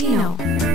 Latino.